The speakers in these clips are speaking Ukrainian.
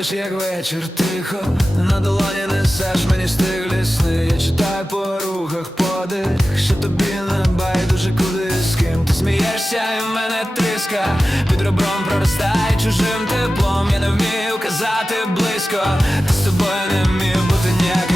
приходиш, як вечір тихо, на долоні несеш мені стиглі сни Я читаю по рухах подих, що тобі не байдуже куди з ким Ти смієшся і в мене тиска, під ребром проростає чужим теплом. Я не вмію казати близько, та з тобою не вмію бути ніяким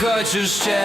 хочу ще?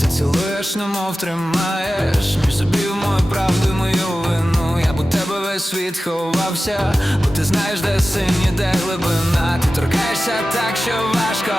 Ти цілуєш, немов тримаєш Між собою мою правду і мою вину. Я б у тебе весь світ ховався Бо ти знаєш, де синь, і де глибина. Ти торкаєшся так, що важко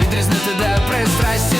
Відрізнити, де пристрасті,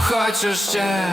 хочу ще?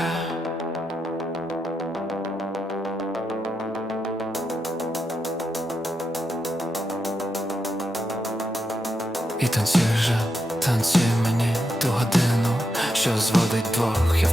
І танцюй же, танцюй мені ту годину, що зводить двох, я